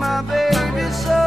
my baby so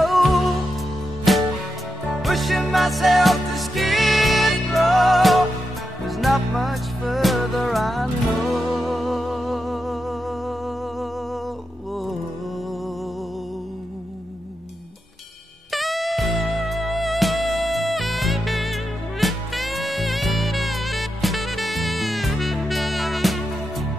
Pushing myself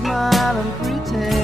smile and pretend.